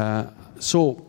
Uh, so,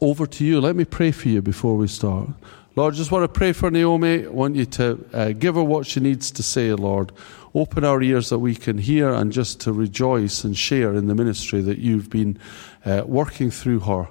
over to you. Let me pray for you before we start. Lord, just want to pray for Naomi. I want you to uh, give her what she needs to say, Lord. Open our ears that we can hear and just to rejoice and share in the ministry that you've been uh, working through her.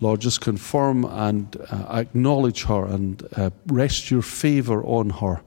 Lord, just confirm and uh, acknowledge her and uh, rest your favor on her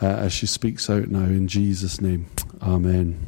uh, as she speaks out now in Jesus' name. Amen.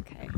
Okay.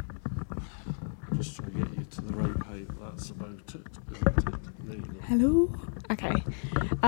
Just try to get you to the right height. That's about it. isn't it? There you go. Hello. Okay.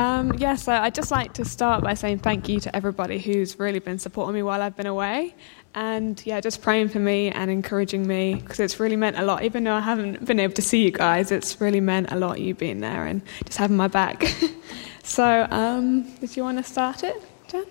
Um, yeah, so I'd just like to start by saying thank you to everybody who's really been supporting me while I've been away. And yeah, just praying for me and encouraging me because it's really meant a lot. Even though I haven't been able to see you guys, it's really meant a lot you being there and just having my back. so, um, if you want to start it, Jan?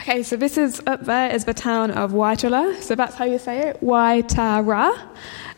Okay, so this is up there is the town of Waitara. So that's how you say it, Waitara.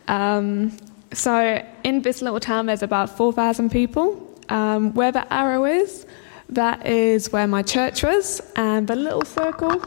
Um, so in this little town, there's about 4,000 people. Um, where the arrow is, that is where my church was, and the little circle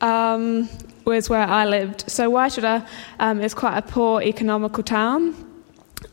um, was where I lived. So Waitara um, is quite a poor economical town.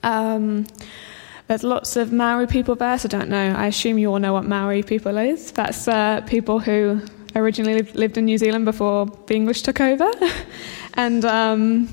Um, there's lots of Maori people there, so I don't know. I assume you all know what Maori people is. That's uh, people who originally lived, lived in New Zealand before the English took over. and um,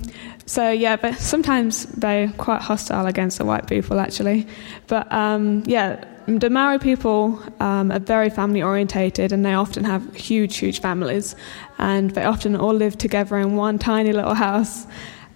so, yeah, but sometimes they're quite hostile against the white people, actually. But um, yeah, the Maori people um, are very family orientated and they often have huge, huge families. And they often all live together in one tiny little house.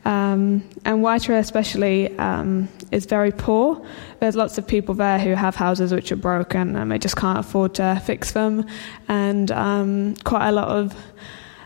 Um, and Waitara, especially, um, is very poor. There's lots of people there who have houses which are broken and they just can't afford to fix them. And um, quite a lot of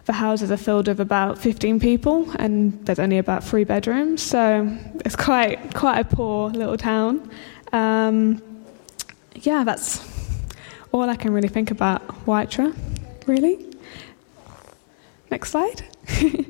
the houses are filled with about 15 people, and there's only about three bedrooms. So it's quite quite a poor little town. Um, yeah, that's all I can really think about Waitara, really. Next slide.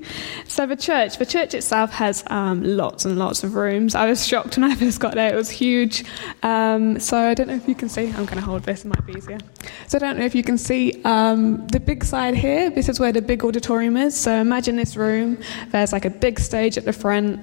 so the church, the church itself has um, lots and lots of rooms. I was shocked when I first got there; it was huge. Um, so I don't know if you can see. I'm going to hold this; it might be easier. So I don't know if you can see um, the big side here. This is where the big auditorium is. So imagine this room. There's like a big stage at the front,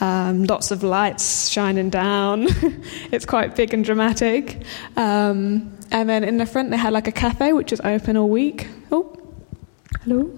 um, lots of lights shining down. it's quite big and dramatic. Um, and then in the front, they had like a cafe which is open all week. Oh, hello.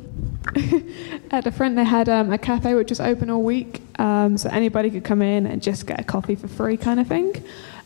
At the front, they had um, a cafe which was open all week, um, so anybody could come in and just get a coffee for free, kind of thing.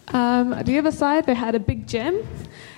Um, the other side, they had a big gym.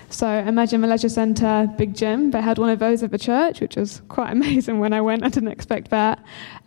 So imagine the leisure centre, big gym. They had one of those at the church, which was quite amazing when I went. I didn't expect that.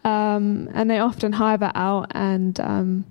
Um, and they often hire that out, and um,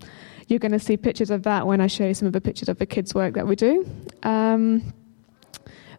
you're going to see pictures of that when I show you some of the pictures of the kids' work that we do. Um,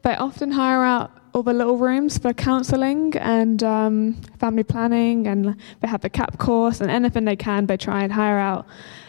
they often hire out the little rooms for counselling and um, family planning, and they have the CAP course and anything they can. They try and hire out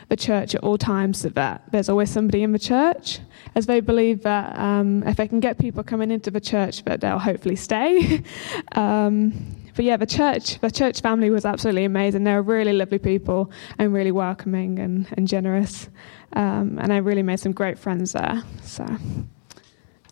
the church at all times so that there's always somebody in the church, as they believe that um, if they can get people coming into the church, that they'll hopefully stay. um, but yeah, the church, the church family was absolutely amazing. They were really lovely people and really welcoming and, and generous. Um, and I really made some great friends there. So,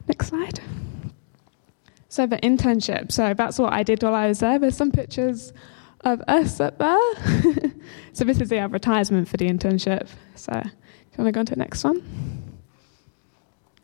next slide. So the internship. So that's what I did while I was there. There's some pictures of us up there. so this is the advertisement for the internship. So do you want to go on to the next one?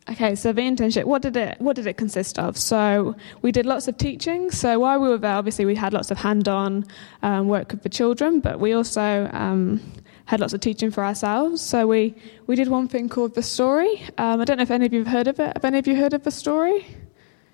Okay, so the internship, what did it what did it consist of? So we did lots of teaching. So while we were there, obviously we had lots of hand-on um, work with the children, but we also um, had lots of teaching for ourselves. So we we did one thing called the story. Um, I don't know if any of you have heard of it. Have any of you heard of the story?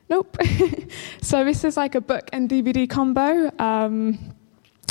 Nope. so this is like a book and DVD combo. Um,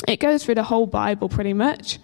it goes through the whole Bible pretty much,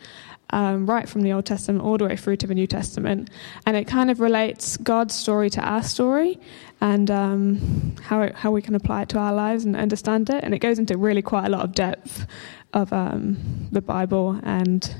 um, right from the Old Testament all the way through to the New Testament, and it kind of relates God's story to our story and um, how it, how we can apply it to our lives and understand it. And it goes into really quite a lot of depth of um, the Bible and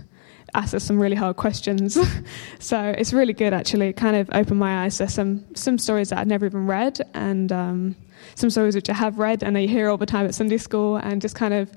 asks us some really hard questions. so it's really good actually. It kind of opened my eyes to some some stories that I'd never even read and um, some stories which I have read and I hear all the time at Sunday school and just kind of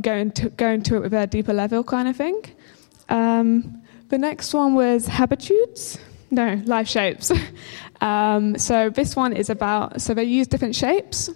go into go into it with a deeper level kind of thing. Um, the next one was habitudes. No, life shapes. um, so this one is about so they use different shapes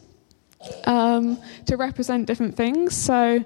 um, to represent different things. So,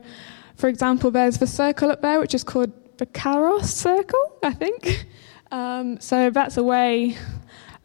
for example, there's the circle up there, which is called the Kairos circle, I think. Um, so that's a way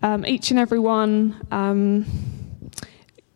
um, each and every one um,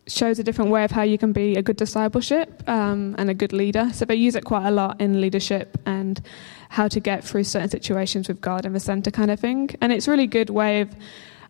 shows a different way of how you can be a good discipleship um, and a good leader. So they use it quite a lot in leadership and how to get through certain situations with God in the center, kind of thing. And it's a really good way of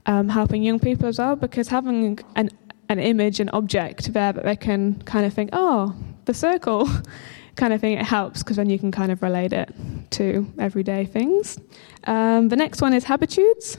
um, helping young people as well because having an an image, an object there that they can kind of think, oh, the circle kind of thing, it helps because then you can kind of relate it to everyday things. Um, the next one is habitudes.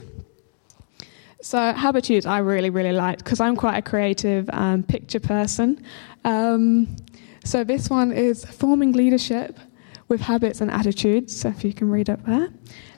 So habitudes I really, really like because I'm quite a creative um, picture person. Um, so this one is forming leadership with habits and attitudes. So if you can read up there.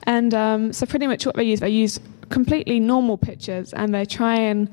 And um, so pretty much what they use, they use completely normal pictures and they try and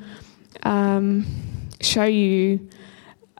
um, show you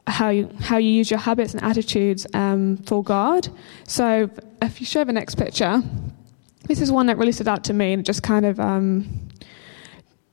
how you how you use your habits and attitudes um, for God. So if you show the next picture, this is one that really stood out to me and it just kind of um,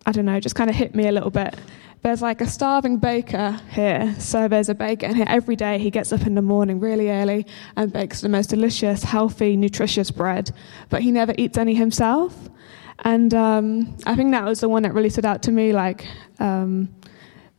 I don't know, just kind of hit me a little bit. There's like a starving baker here. So there's a baker in here every day. He gets up in the morning really early and bakes the most delicious, healthy, nutritious bread, but he never eats any himself. And um, I think that was the one that really stood out to me. Like um,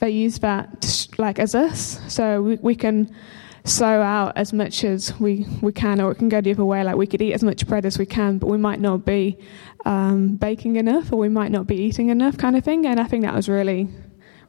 they use that like as us, so we, we can sow out as much as we, we can, or it can go the other way. Like we could eat as much bread as we can, but we might not be um, baking enough, or we might not be eating enough, kind of thing. And I think that was really,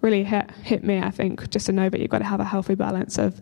really hit, hit me. I think just to know that you've got to have a healthy balance of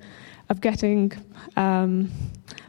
of getting um,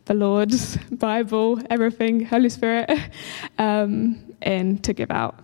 the Lord's Bible, everything, Holy Spirit, um, in to give out.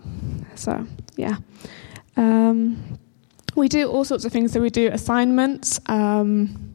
So yeah. Um, we do all sorts of things. So we do assignments. Um,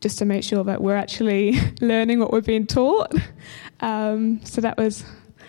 just to make sure that we're actually learning what we're being taught. Um, so that was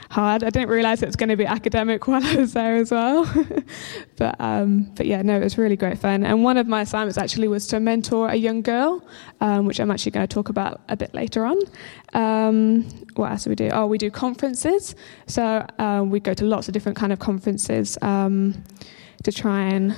hard. I didn't realise it was going to be academic while I was there as well. but um, but yeah, no, it was really great fun. And one of my assignments actually was to mentor a young girl, um, which I'm actually going to talk about a bit later on. Um, what else do we do? Oh, we do conferences. So uh, we go to lots of different kind of conferences um, to try and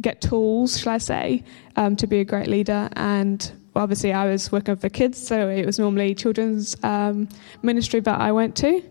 get tools, shall I say, um, to be a great leader and obviously I was working for kids, so it was normally children's um, ministry that I went to.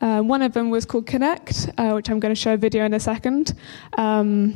Um, one of them was called Connect, uh, which I'm going to show a video in a second. Um,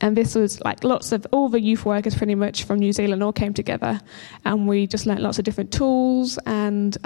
and this was like lots of all the youth workers pretty much from New Zealand all came together, and we just learnt lots of different tools and.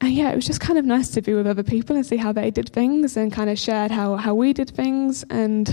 And yeah, it was just kind of nice to be with other people and see how they did things and kind of shared how, how we did things and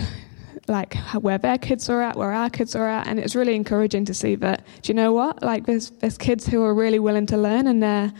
like where their kids are at, where our kids are at, and it's really encouraging to see that. Do you know what? Like there's there's kids who are really willing to learn, and they're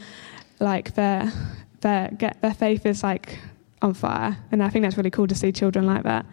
like their their get their faith is like on fire, and I think that's really cool to see children like that.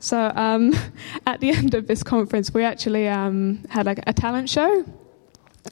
So um, at the end of this conference, we actually um, had like a talent show.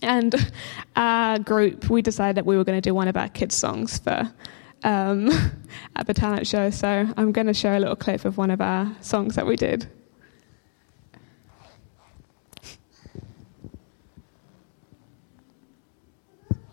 And our group, we decided that we were going to do one of our kids' songs for um, at the talent show. So I'm going to show a little clip of one of our songs that we did.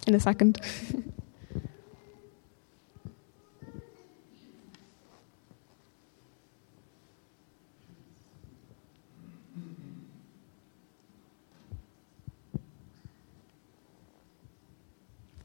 In a second.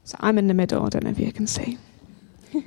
So I'm in the middle. I don't know if you can see.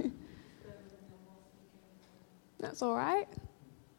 That's all right.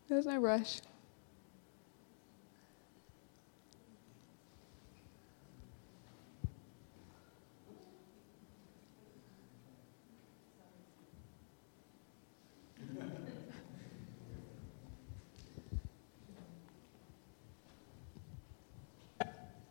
There's no rush.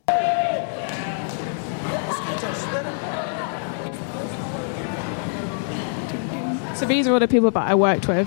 So these are all the people that I worked with.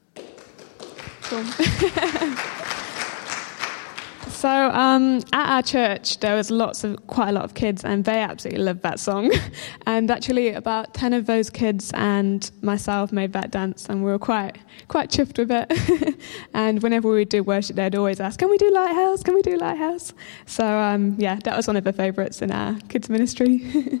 Um, at our church, there was lots of quite a lot of kids, and they absolutely loved that song. and actually, about ten of those kids and myself made that dance, and we were quite quite chuffed with it. and whenever we did worship, they'd always ask, "Can we do Lighthouse? Can we do Lighthouse?" So um, yeah, that was one of the favourites in our kids ministry.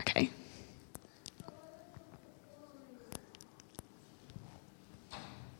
okay.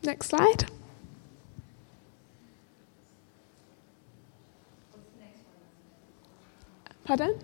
Next slide. Pardon?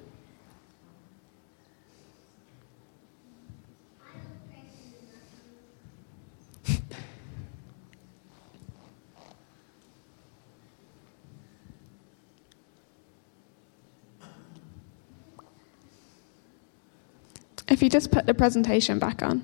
if you just put the presentation back on,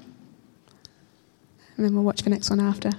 and then we'll watch the next one after.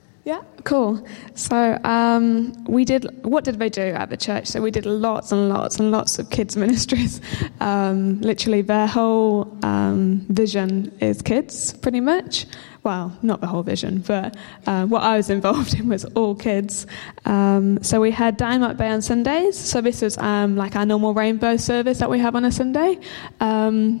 Yeah, cool. So um, we did. What did they do at the church? So we did lots and lots and lots of kids ministries. Um, literally, their whole um, vision is kids, pretty much. Well, not the whole vision, but uh, what I was involved in was all kids. Um, so we had Dynamite Bay on Sundays. So this is um, like our normal rainbow service that we have on a Sunday. Um,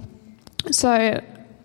so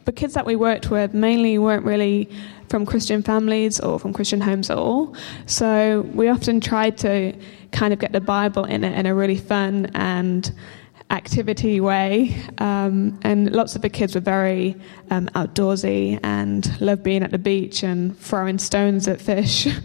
the kids that we worked with mainly weren't really from Christian families or from Christian homes at all. So we often tried to kind of get the Bible in it in a really fun and activity way. Um, and lots of the kids were very um, outdoorsy and loved being at the beach and throwing stones at fish.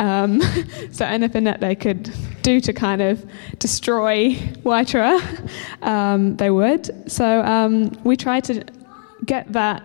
Um, so anything that they could do to kind of destroy Waitara, um, they would. So um, we tried to get that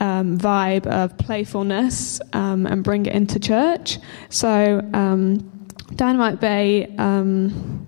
um, vibe of playfulness um, and bring it into church. So, um, Dynamite Bay um,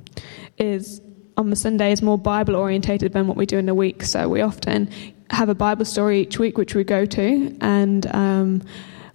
is on the Sundays more Bible orientated than what we do in the week. So, we often have a Bible story each week which we go to, and um,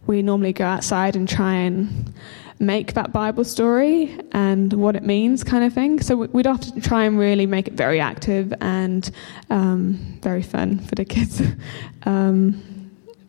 we normally go outside and try and make that Bible story and what it means, kind of thing. So we'd often try and really make it very active and um, very fun for the kids. um,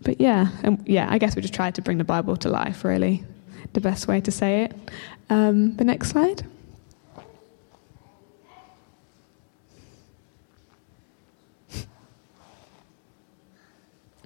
but yeah, and yeah, I guess we just tried to bring the Bible to life, really, the best way to say it. Um, the next slide.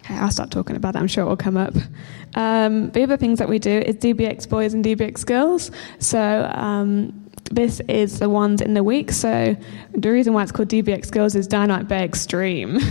I'll start talking about that. I'm sure it will come up. Um, the other things that we do is DBX boys and DBX girls. So um, this is the ones in the week. So the reason why it's called DBX girls is Dynamite Bay Extreme.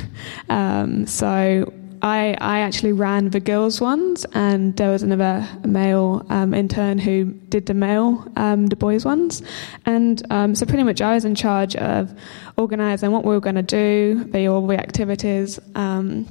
Um, so I, I actually ran the girls' ones, and there was another male um, intern who did the male, um, the boys' ones. And um, so pretty much I was in charge of organising what we were going to do, the, all the activities, um,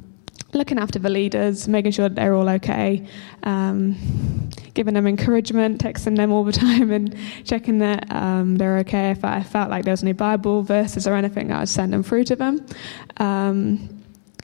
looking after the leaders, making sure that they're all okay, um, giving them encouragement, texting them all the time, and checking that um, they're okay. If I felt like there was any Bible verses or anything, I would send them through to them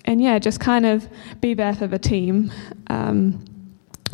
and yeah, just kind of be there for the team. Um,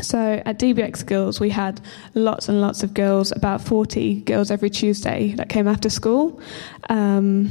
so at DBX Girls, we had lots and lots of girls, about 40 girls every Tuesday that came after school. Um,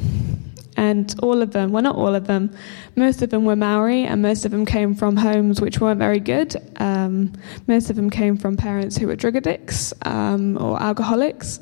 and all of them, well, not all of them, most of them were Maori, and most of them came from homes which weren't very good. Um, most of them came from parents who were drug addicts um, or alcoholics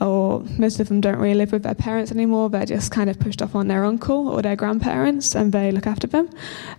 or most of them don't really live with their parents anymore. They're just kind of pushed off on their uncle or their grandparents, and they look after them.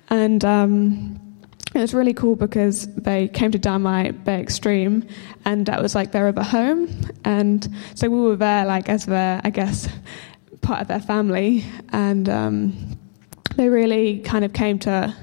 And um, it was really cool because they came to Dynamite Bay Extreme, and that was like their other home. And so we were there, like as their, I guess, part of their family, and um, they really kind of came to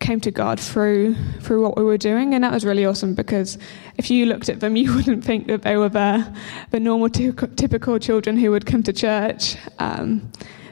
came to God through through what we were doing, and that was really awesome because if you looked at them, you wouldn't think that they were the, the normal, typical children who would come to church. Um,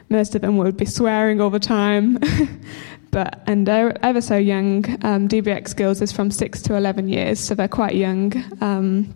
most of them would be swearing all the time. but and they're ever so young. Um, DBX girls is from six to eleven years, so they're quite young. Um,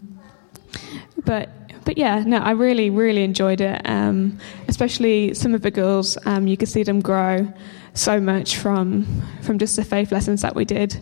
but but yeah, no, I really really enjoyed it. Um, especially some of the girls, um, you could see them grow so much from from just the faith lessons that we did.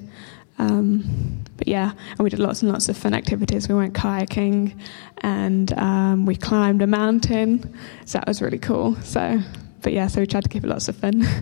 Um, but yeah, and we did lots and lots of fun activities. We went kayaking, and um, we climbed a mountain, so that was really cool. So but yeah, so we tried to keep it lots of fun.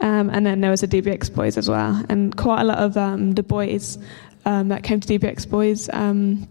Um, and then there was a DBX Boys as well, and quite a lot of um, the boys um, that came to DBX Boys um,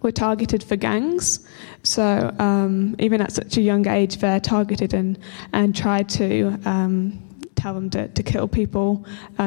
were targeted for gangs. So um, even at such a young age, they're targeted and and tried to. Um, tell them to, to kill people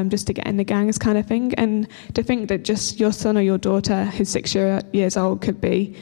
just to get in the gangs, kind of thing. And to think that just your son or your daughter, who's six year, years old, could be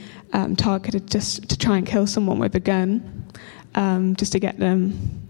targeted just to try and kill someone with a gun um, just to get them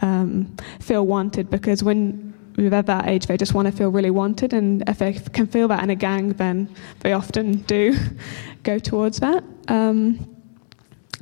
um, feel wanted. Because when we're at that age, they just want to feel really wanted, and if they can feel that in a gang, then they often do go towards that. Um,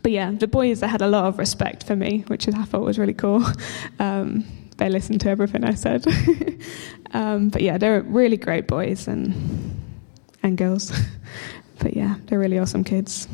but yeah, the boys they had a lot of respect for me, which I thought was really cool. Um, they listened to everything I said. Um, but yeah, they're really great boys and and girls. but yeah, they're really awesome kids.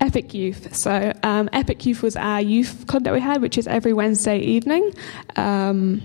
Epic Youth. So, um, Epic Youth was our youth club that we had, which is every Wednesday evening. Um,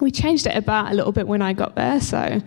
we changed it about a little bit when I got there. So,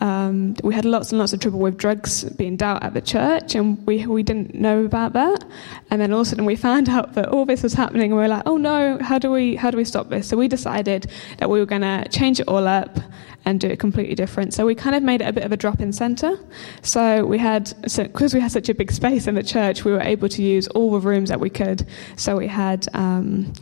um, we had lots and lots of trouble with drugs being dealt at the church, and we, we didn't know about that. And then all of a sudden, we found out that all this was happening, and we were like, "Oh no! How do we how do we stop this?" So we decided that we were going to change it all up and do it completely different. So we kind of made it a bit of a drop-in center. So we had, because so, we had such a big space in the church, we were able to use all the rooms that we could. So we had um,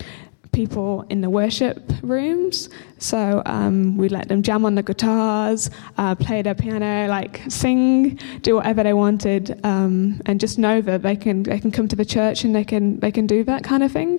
people in the worship rooms. So um, we let them jam on the guitars, uh, play their piano, like sing, do whatever they wanted, um, and just know that they can they can come to the church and they can they can do that kind of thing.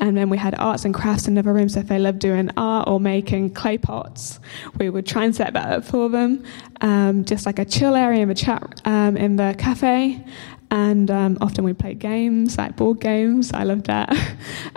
And then we had arts and crafts in other rooms. So if they loved doing art or making clay pots, we would try and set that up for them. Um, just like a chill area in the chat um, in the cafe. And um, often we played games, like board games. I loved that.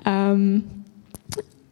Um,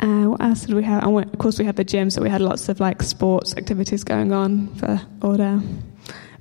uh, what else did we have? And of course, we had the gym, so we had lots of like sports activities going on for the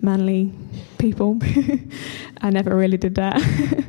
manly people. I never really did that.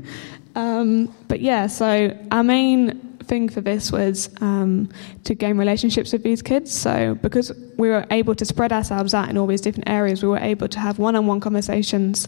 um, but yeah, so our main thing for this was um, to gain relationships with these kids. So, because we were able to spread ourselves out in all these different areas, we were able to have one on one conversations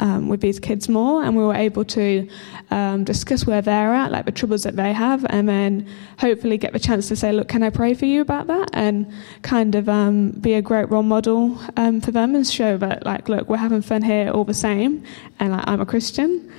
um, with these kids more, and we were able to um, discuss where they're at, like the troubles that they have, and then hopefully get the chance to say, Look, can I pray for you about that? And kind of um, be a great role model um, for them and show that, like, look, we're having fun here all the same, and like, I'm a Christian.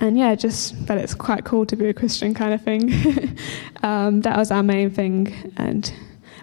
Um, and yeah, just that it's quite cool to be a Christian kind of thing. um, that was our main thing, and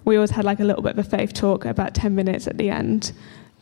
we always had like a little bit of a faith talk about ten minutes at the end.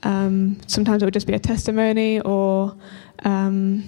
Um, sometimes it would just be a testimony or um,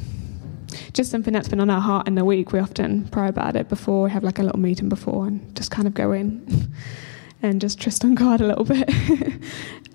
just something that's been on our heart in the week. We often pray about it before we have like a little meeting before, and just kind of go in and just trust on God a little bit.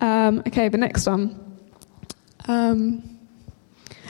Um, okay, the next one.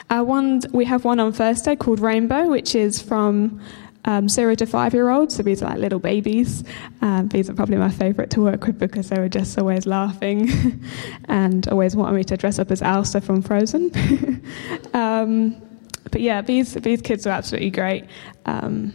Uh, one, we have one on Thursday called Rainbow, which is from um, zero to five year olds. So these are like little babies. Um, these are probably my favourite to work with because they were just always laughing and always wanting me to dress up as Elsa from Frozen. um, but yeah, these these kids are absolutely great. Um,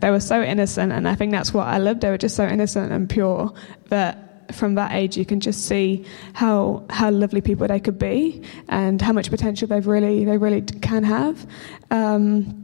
they were so innocent, and I think that's what I loved. They were just so innocent and pure that from that age, you can just see how how lovely people they could be and how much potential they've really they really can have. Um,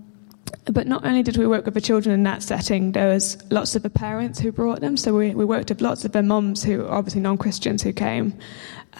but not only did we work with the children in that setting, there was lots of the parents who brought them. So we, we worked with lots of their moms who are obviously non-Christians who came.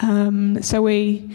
Um, so we,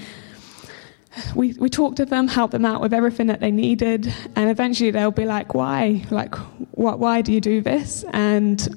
we we talked to them, helped them out with everything that they needed, and eventually they'll be like, "Why? Like, what? Why do you do this?" And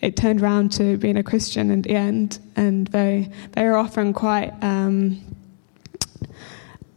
it turned around to being a Christian in the end, and they they are often quite. Um,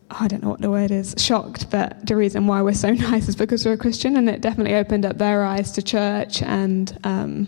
I don't know what the word is, shocked, but the reason why we're so nice is because we're a Christian, and it definitely opened up their eyes to church and um,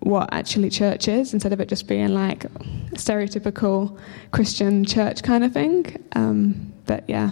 what actually church is, instead of it just being like stereotypical Christian church kind of thing. Um, but yeah,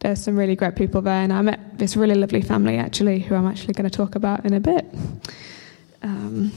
there's some really great people there, and I met this really lovely family actually, who I'm actually going to talk about in a bit. Um,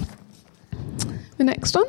the next one.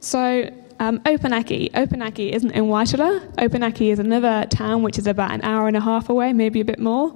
So um, Opunake. Opunake isn't in Waitara. Opunake is another town which is about an hour and a half away, maybe a bit more.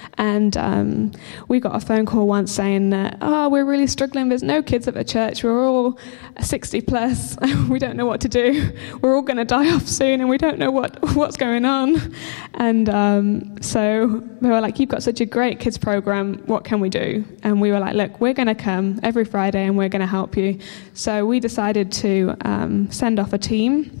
And um, we got a phone call once saying that, oh, we're really struggling. There's no kids at the church. We're all 60 plus. we don't know what to do. We're all going to die off soon and we don't know what, what's going on. And um, so they were like, You've got such a great kids program. What can we do? And we were like, Look, we're going to come every Friday and we're going to help you. So we decided to um, send off a team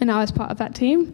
and I was part of that team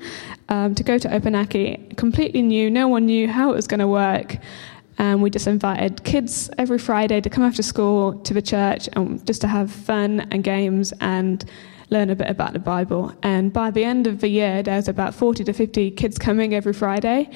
um, to go to Opunake. Completely new, no one knew how it was going to work. And we just invited kids every Friday to come after school to the church and just to have fun and games and learn a bit about the Bible. And by the end of the year, there was about 40 to 50 kids coming every Friday,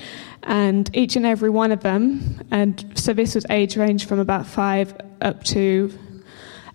and each and every one of them, and so this was age range from about five up to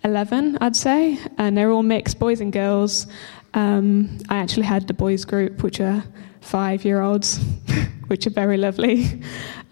11, I'd say, and they're all mixed, boys and girls. Um, I actually had the boys group, which are five year olds, which are very lovely.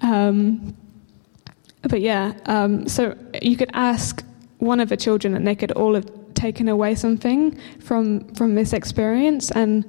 Um, but yeah, um, so you could ask one of the children, and they could all have taken away something from from this experience, and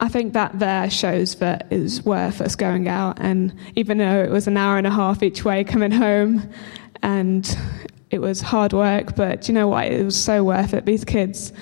I think that there shows that it was worth us going out. And even though it was an hour and a half each way coming home, and it was hard work, but you know what? It was so worth it. These kids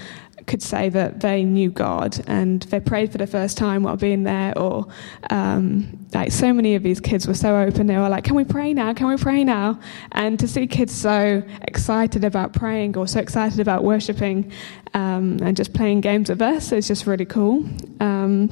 could say that they knew God and they prayed for the first time while being there, or um, like so many of these kids were so open. They were like, "Can we pray now? Can we pray now?" And to see kids so excited about praying or so excited about worshiping um, and just playing games with us is just really cool. Um,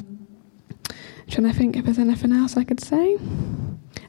trying to think if there's anything else I could say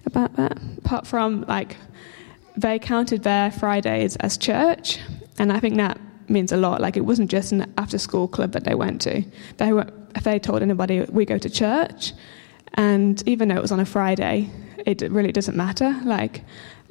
about that, apart from like they counted their Fridays as church, and I think that means a lot. Like it wasn't just an after school club that they went to. They were, if they told anybody we go to church, and even though it was on a Friday, it really doesn't matter. Like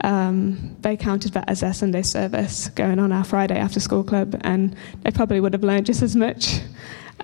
um, they counted that as their Sunday service going on our Friday after school club, and they probably would have learned just as much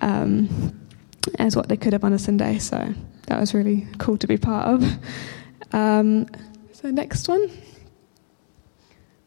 um, as what they could have on a Sunday. So that was really cool to be part of. Um, so next one.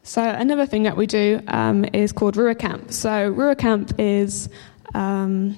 So another thing that we do um, is called Rua Camp. So Rua Camp is um,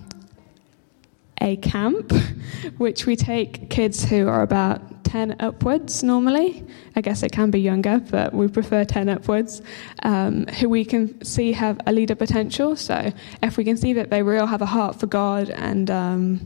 a camp which we take kids who are about 10 upwards normally. I guess it can be younger, but we prefer 10 upwards, um, who we can see have a leader potential. So if we can see that they really have a heart for God and um,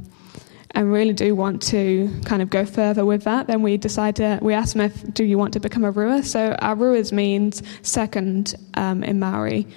and really do want to kind of go further with that, then we decide to, we ask them if, do you want to become a Rua? So our Ruas means second um, in Maori.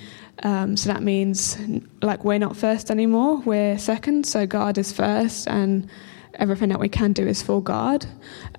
Um, so that means like we're not first anymore, we're second. So God is first, and everything that we can do is for God.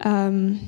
Um,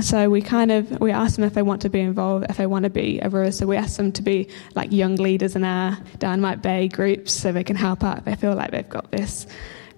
so we kind of we ask them if they want to be involved, if they want to be a Rua. So we ask them to be like young leaders in our Dynamite Bay groups, so they can help out if they feel like they've got this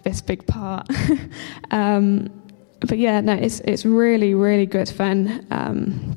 this big part. um, but yeah, no, it's it's really really good fun. Um,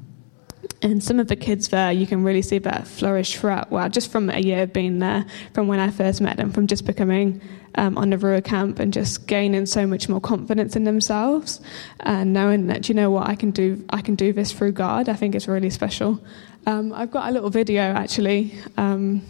and some of the kids there, you can really see that flourish throughout. Well, just from a year of being there, from when I first met them, from just becoming um, on the Rua camp and just gaining so much more confidence in themselves, and knowing that you know what I can do, I can do this through God. I think it's really special. Um, I've got a little video actually, um,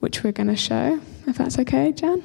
which we're going to show, if that's okay, Jan.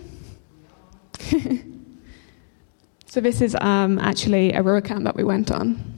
so this is um, actually a Rua camp that we went on.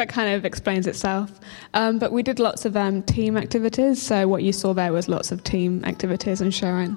That kind of explains itself. Um, but we did lots of um, team activities. So what you saw there was lots of team activities and sharing.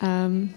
Um,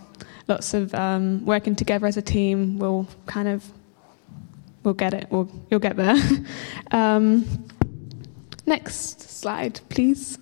lots of um, working together as a team. We'll kind of, we'll get it. We'll, you'll get there. um, next slide, please.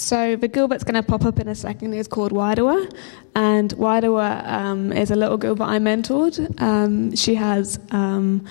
So the girl that's going to pop up in a second is called Wairua, and Wairua um, is a little girl that I mentored. Um, she has um,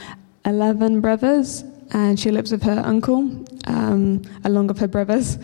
11 brothers, and she lives with her uncle, um, along with her brothers,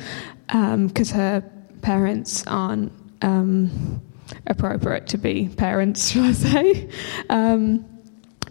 because her parents aren't um, appropriate to be parents, shall I say. Um,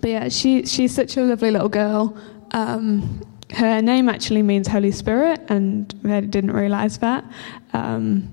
but yeah, she, she's such a lovely little girl. Um, her name actually means Holy Spirit, and I didn't realize that. Um,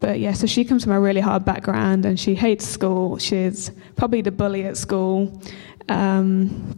but yeah, so she comes from a really hard background, and she hates school. She's probably the bully at school, um,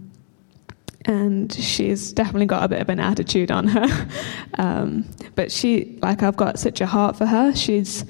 and she's definitely got a bit of an attitude on her. um, but she, like, I've got such a heart for her. She's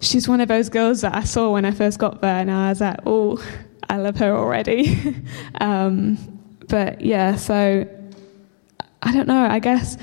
she's one of those girls that I saw when I first got there, and I was like, oh, I love her already. um, but yeah, so I don't know. I guess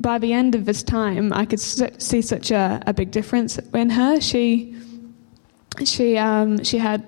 by the end of this time, I could see such a, a big difference in her. She she um, she had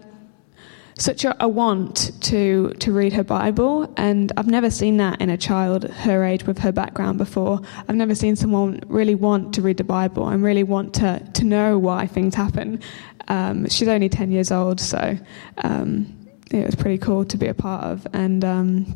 such a, a want to to read her Bible, and I've never seen that in a child her age with her background before. I've never seen someone really want to read the Bible and really want to to know why things happen. Um, she's only ten years old, so um, it was pretty cool to be a part of, and um,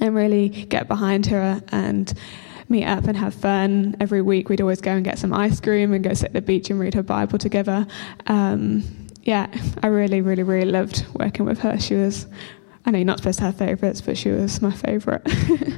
and really get behind her and meet up and have fun every week. We'd always go and get some ice cream and go sit at the beach and read her Bible together. Um, yeah, I really, really, really loved working with her. She was, I know you're not supposed to have favourites, but she was my favourite.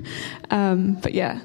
um, but yeah,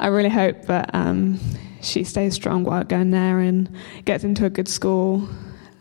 I really hope that um, she stays strong while going there and gets into a good school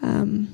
um,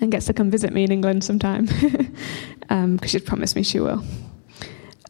and gets to come visit me in England sometime because she's promised me she will.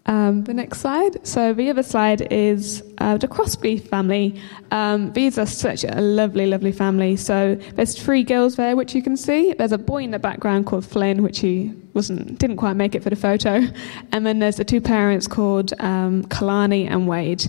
Um, the next slide. So the other slide is uh, the Crosby family. Um, these are such a lovely, lovely family. So there's three girls there, which you can see. There's a boy in the background called Flynn, which he wasn't didn't quite make it for the photo, and then there's the two parents called um, Kalani and Wade.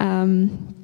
Um,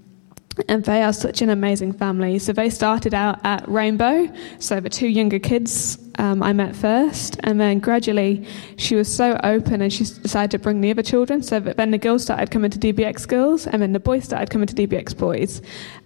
and they are such an amazing family. So they started out at Rainbow. So the two younger kids um, I met first, and then gradually she was so open and she decided to bring the other children. So that then the girls started coming to DBX girls, and then the boys started coming to DBX boys.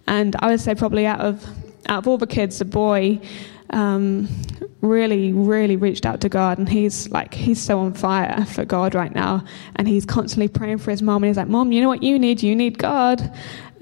And I would say probably out of out of all the kids, the boy um, really, really reached out to God, and he's like he's so on fire for God right now, and he's constantly praying for his mom, and he's like, "Mom, you know what you need? You need God."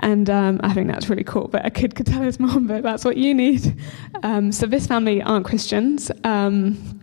And um, I think that's really cool. But a kid could tell his mom that that's what you need. Um, so this family aren't Christians. Um,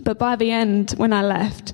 but by the end, when I left,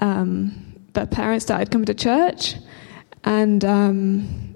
um, the parents started coming to church, and um,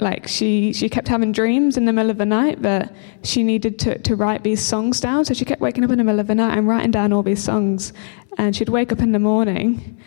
like she she kept having dreams in the middle of the night that she needed to, to write these songs down. So she kept waking up in the middle of the night and writing down all these songs. And she'd wake up in the morning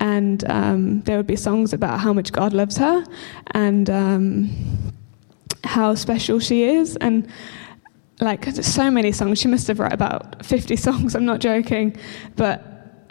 and um, there would be songs about how much God loves her and um, how special she is. And like so many songs, she must have written about 50 songs, I'm not joking. But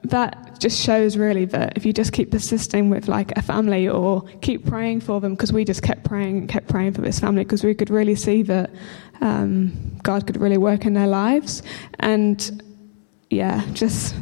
that just shows really that if you just keep persisting with like a family or keep praying for them, because we just kept praying and kept praying for this family because we could really see that um, God could really work in their lives. And yeah, just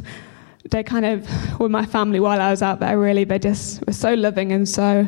they kind of were my family while I was out there. Really, they just were so loving and so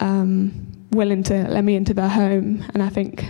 um, willing to let me into their home. And I think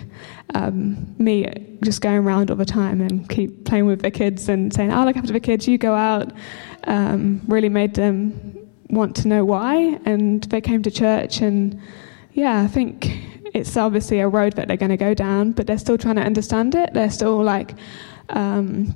um, me just going around all the time and keep playing with the kids and saying, "I'll look after the kids. You go out," um, really made them want to know why. And they came to church, and yeah, I think it's obviously a road that they're going to go down, but they're still trying to understand it. They're still like. Um,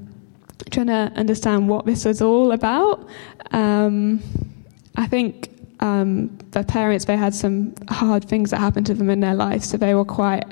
trying to understand what this was all about. Um, I think um, their parents they had some hard things that happened to them in their life, so they were quite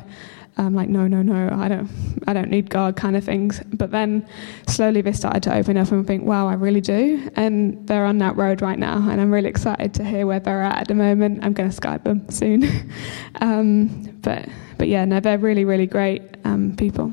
um, like, no, no, no, I don't, I don't need God, kind of things. But then slowly they started to open up and think, wow, I really do, and they're on that road right now, and I'm really excited to hear where they're at at the moment. I'm going to Skype them soon, um, but but yeah, no, they're really, really great um, people.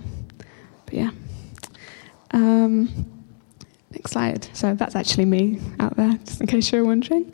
But yeah. Um, next slide. So that's actually me out there, just in case you're wondering.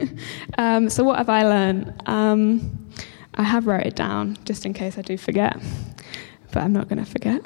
um, so what have I learned? Um, I have wrote it down just in case I do forget, but I'm not going to forget.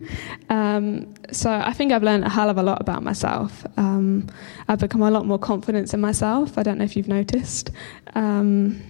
um, so I think I've learned a hell of a lot about myself. Um, I've become a lot more confident in myself. I don't know if you've noticed. Um,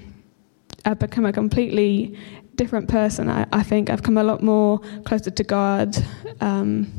I've become a completely different person. I, I think I've come a lot more closer to God. Um,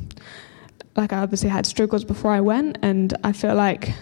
like I obviously had struggles before I went, and I feel like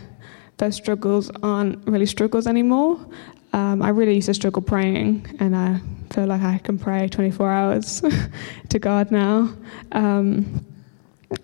those struggles aren't really struggles anymore. Um, I really used to struggle praying, and I feel like I can pray 24 hours to God now. Um,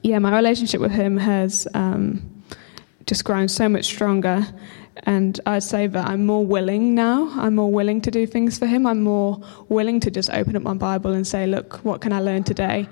yeah, my relationship with Him has um, just grown so much stronger, and I'd say that I'm more willing now. I'm more willing to do things for Him. I'm more willing to just open up my Bible and say, "Look, what can I learn today?"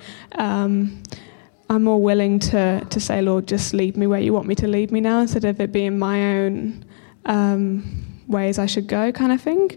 I'm more willing to, to say, Lord, just lead me where you want me to lead me now, instead of it being my own um, ways I should go, kind of thing.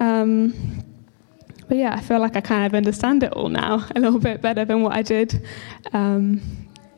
Um, but yeah, I feel like I kind of understand it all now a little bit better than what I did. Um,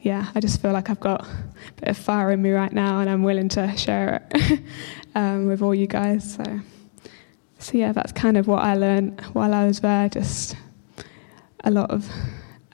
yeah, I just feel like I've got a bit of fire in me right now, and I'm willing to share it um, with all you guys. So, so yeah, that's kind of what I learned while I was there. Just a lot of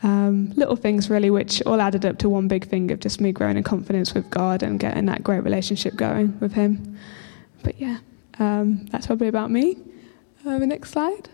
um, little things really, which all added up to one big thing of just me growing in confidence with God and getting that great relationship going with Him. But yeah, um, that's probably about me. Uh, the next slide.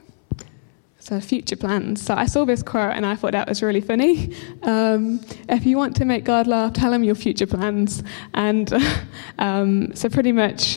So future plans. So I saw this quote and I thought that was really funny. Um, if you want to make God laugh, tell him your future plans. And um, so pretty much,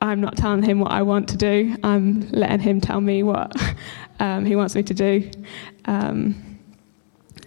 I'm not telling him what I want to do. I'm letting him tell me what um, he wants me to do.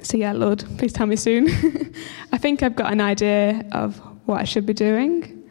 So, yeah, Lord, please tell me soon. I think I've got an idea of what I should be doing.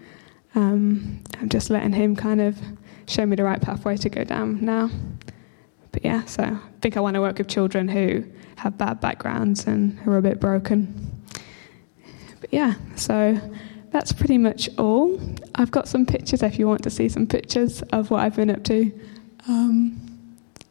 Um, I'm just letting Him kind of show me the right pathway to go down now. But yeah, so I think I want to work with children who have bad backgrounds and who are a bit broken. But yeah, so that's pretty much all. I've got some pictures if you want to see some pictures of what I've been up to. Um,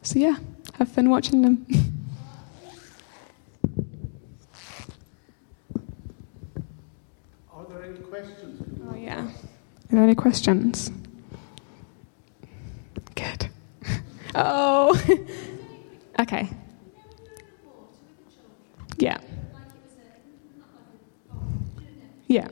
so, yeah, have fun watching them. Are there any questions? Oh, yeah. Are there any questions? Good. Oh, okay. Yeah. Yeah.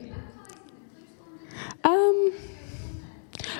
Um,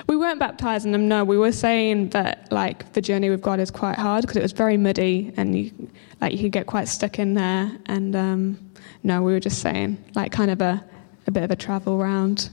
we weren't baptizing them. No, we were saying that like the journey with God is quite hard because it was very muddy and you like you could get quite stuck in there. And um, no, we were just saying like kind of a a bit of a travel round.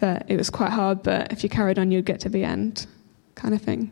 That it was quite hard, but if you carried on, you'd get to the end, kind of thing.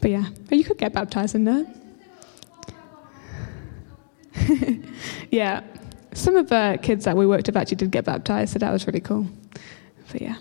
But yeah, but you could get baptized in there. yeah, some of the kids that we worked with actually did get baptized, so that was really cool. But yeah.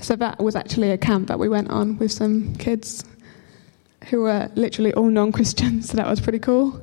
So that was actually a camp that we went on with some kids who were literally all non-Christians, so that was pretty cool.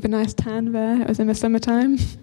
With a nice tan there. It was in the summertime.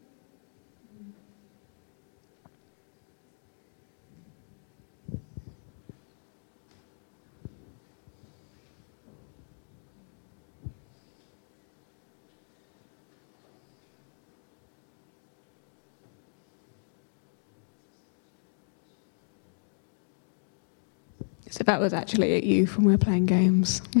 So that was actually at youth when we were playing games. I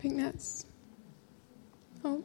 think that's. Oh.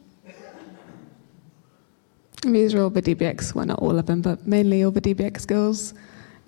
These are all the DBX, well, not all of them, but mainly all the DBX girls.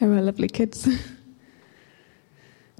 They were lovely kids.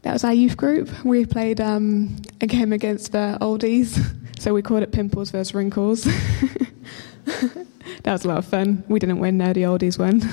That was our youth group. We played um, a game against the oldies, so we called it Pimples versus Wrinkles. that was a lot of fun. We didn't win, no, the oldies won.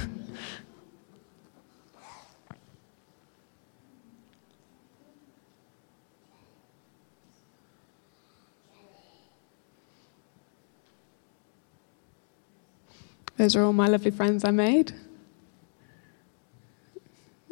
Those are all my lovely friends I made.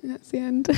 That's the end.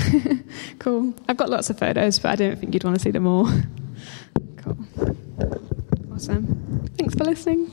cool. I've got lots of photos, but I don't think you'd want to see them all. cool. Awesome. Thanks for listening.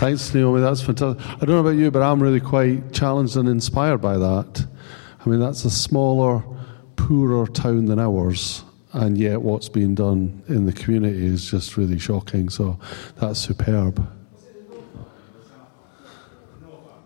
Thanks, Naomi. That's fantastic. I don't know about you, but I'm really quite challenged and inspired by that. I mean, that's a smaller, poorer town than ours, and yet what's being done in the community is just really shocking. So that's superb.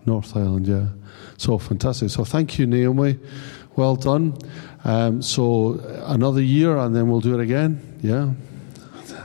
North Island, yeah. So fantastic. So thank you, Naomi. Well done. Um, so another year, and then we'll do it again. Yeah.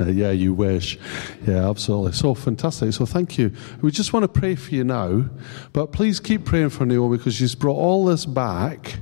yeah, you wish. Yeah, absolutely. So fantastic. So thank you. We just want to pray for you now, but please keep praying for Naomi because she's brought all this back,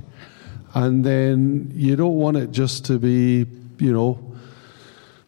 and then you don't want it just to be, you know,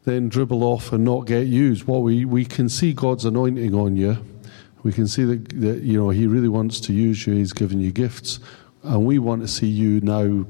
then dribble off and not get used. What we, we can see God's anointing on you. We can see that, that you know He really wants to use you. He's given you gifts, and we want to see you now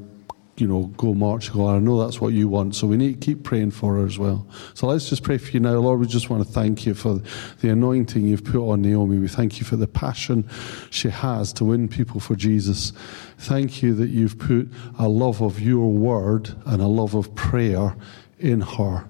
you know, go march, go. I know that's what you want, so we need to keep praying for her as well. So let's just pray for you now, Lord. We just want to thank you for the anointing you've put on Naomi. We thank you for the passion she has to win people for Jesus. Thank you that you've put a love of your word and a love of prayer in her.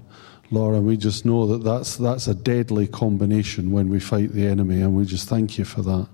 Lord, and we just know that that's, that's a deadly combination when we fight the enemy, and we just thank you for that.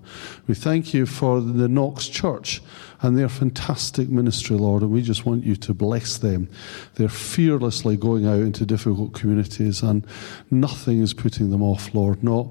We thank you for the Knox Church and their fantastic ministry, Lord, and we just want you to bless them. They're fearlessly going out into difficult communities, and nothing is putting them off, Lord. Not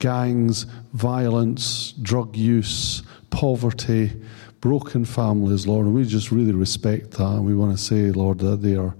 gangs, violence, drug use, poverty, broken families, Lord, and we just really respect that, and we want to say, Lord, that they are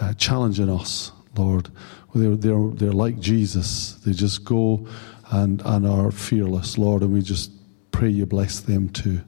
uh, challenging us, Lord. They're, they're, they're like Jesus. They just go and, and are fearless, Lord, and we just pray you bless them too.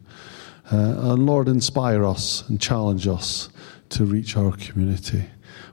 Uh, and Lord, inspire us and challenge us to reach our community.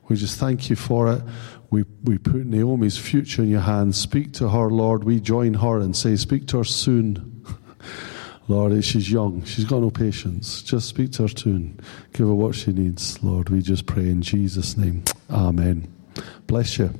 We just thank you for it. We, we put Naomi's future in your hands. Speak to her, Lord. We join her and say, Speak to her soon. Lord, she's young. She's got no patience. Just speak to her soon. Give her what she needs, Lord. We just pray in Jesus' name. Amen. Bless you.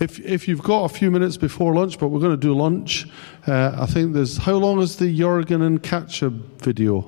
If, if you've got a few minutes before lunch, but we're going to do lunch, uh, I think there's. How long is the Jurgen and Katja video?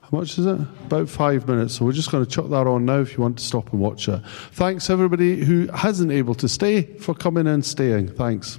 How much is it? About five minutes. So we're just going to chuck that on now if you want to stop and watch it. Thanks, everybody who hasn't able to stay, for coming and staying. Thanks.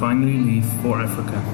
Finally leave for Africa.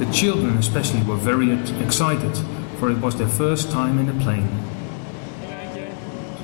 The children, especially, were very excited, for it was their first time in a plane.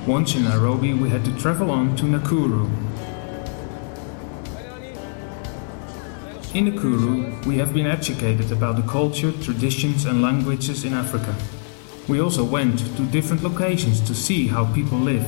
Once in Nairobi, we had to travel on to Nakuru. In Nakuru, we have been educated about the culture, traditions, and languages in Africa. We also went to different locations to see how people live.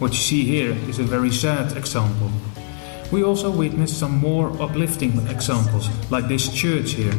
What you see here is a very sad example. We also witnessed some more uplifting examples, like this church here,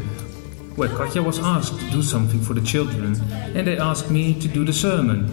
where Katja was asked to do something for the children, and they asked me to do the sermon,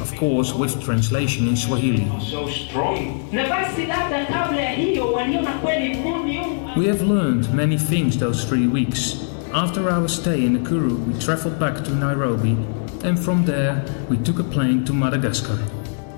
of course with translation in Swahili. so strong. Na basi labda kabla ya hiyo waliona kweli mbuni huu We have learned many things those three weeks. After our stay in Nakuru, we traveled back to Nairobi, and from there, we took a plane to Madagascar.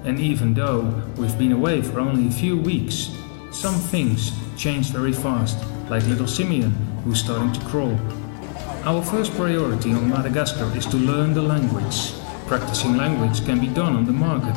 And even though we've been away for only a few weeks, some things change very fast, like little Simeon, who's starting to crawl. Our first priority on Madagascar is to learn the language. Practicing language can be done on the market.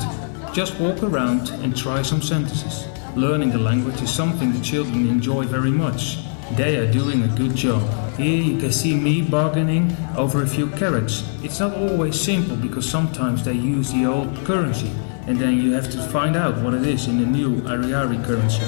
Just walk around and try some sentences. Learning the language is something the children enjoy very much. They are doing a good job. Here you can see me bargaining over a few carrots. It's not always simple because sometimes they use the old currency and then you have to find out what it is in the new Ariary currency.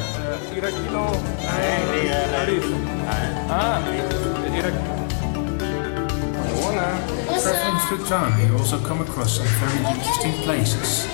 Traveling through Tana, you also come across some very interesting places,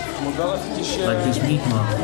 like this meat market.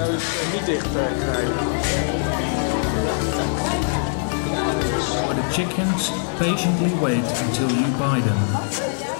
Where the chickens patiently wait until you buy them.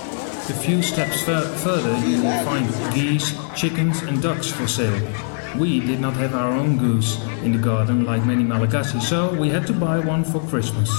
A few steps fur- further, you will find geese, chickens, and ducks for sale. We did not have our own goose in the garden like many Malagasy, so we had to buy one for Christmas.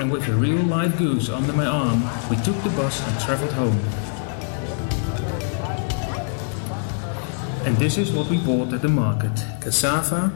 And with a real live goose under my arm, we took the bus and traveled home. And this is what we bought at the market cassava,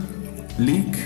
leek,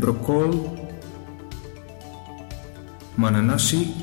broccoli, mananasi,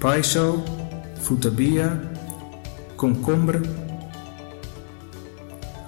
paiso, futabia, concombre,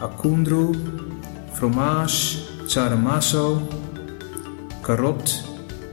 akondro, fromage, tsaramaso, carrot,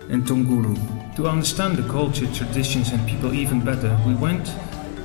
and tongolo. To understand the culture, traditions, and people even better, we went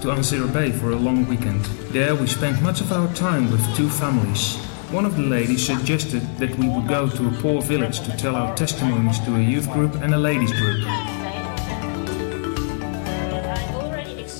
to Antsirabe for a long weekend. There we spent much of our time with two families. One of the ladies suggested that we would go to a poor village to tell our testimonies to a youth group and a ladies group.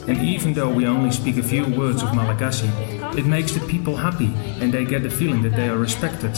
And even though we only speak a few words of Malagasy, it makes the people happy and they get the feeling that they are respected.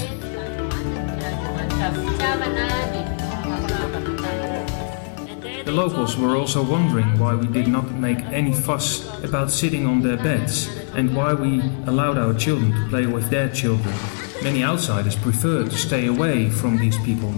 The locals were also wondering why we did not make any fuss about sitting on their beds and why we allowed our children to play with their children. Many outsiders prefer to stay away from these people.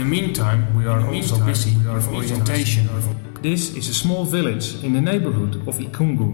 The meantime, we are also busy with orientation. This is a small village in the neighborhood of Ikungu.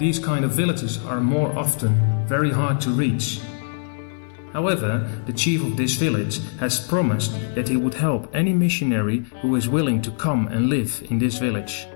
These kind of villages are more often very hard to reach. However, the chief of this village has promised that he would help any missionary who is willing to come and live in this village.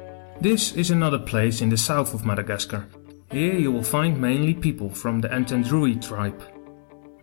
This is another place in the south of Madagascar. Here you will find mainly people from the Antandroy tribe.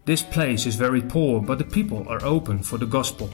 This place is very poor, but the people are open for the gospel.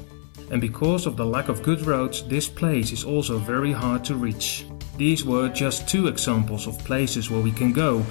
And because of the lack of good roads, this place is also very hard to reach. These were just two examples of places where we can go,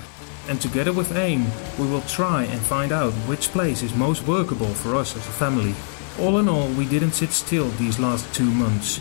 and together with AIM, we will try and find out which place is most workable for us as a family. All in all, we didn't sit still these last two months,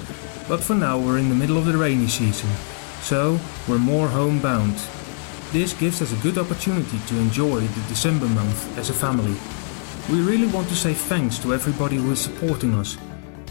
but for now we're in the middle of the rainy season, so we're more homebound. This gives us a good opportunity to enjoy the December month as a family. We really want to say thanks to everybody who is supporting us.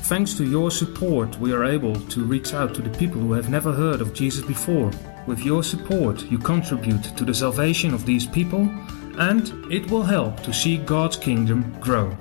Thanks to your support, we are able to reach out to the people who have never heard of Jesus before. With your support, you contribute to the salvation of these people, and it will help to see God's kingdom grow.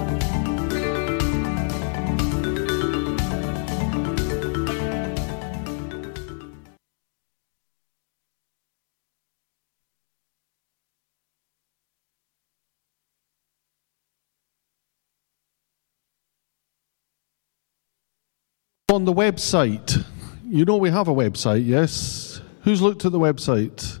The website, you know we have a website, yes? Who's looked at the website?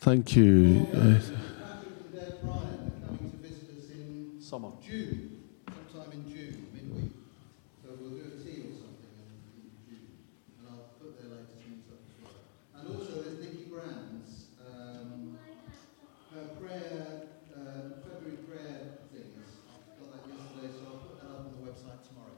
Thank you. Uh, Patrick and Deb Bryan are coming to visit us in Summer. June, sometime in June, midweek. So we'll do a tea or something in, in June, and I'll put their latest news up as well. And also there's Nikki Brand's, um, her prayer, uh, February prayer thing. I got that yesterday, so I'll put that up on the website tomorrow.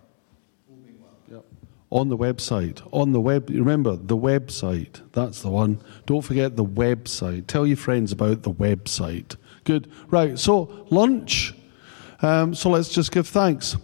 All being well. On the website. On the web, remember the website. That's the one. Don't forget the website. Tell your friends about the website. Good. Right. So lunch. Um, so let's just give thanks.